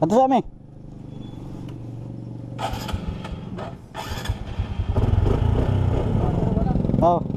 Ato sa amin. Oh.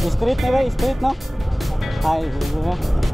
Že spretnega, izpretno? Aj, zdaj.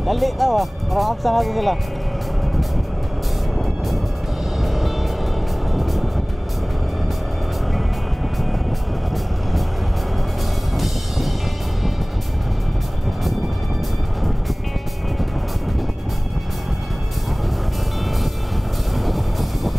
Dalik tau lah Orang Hamsang aku sila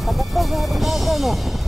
Tak betul saya pernah makan tu.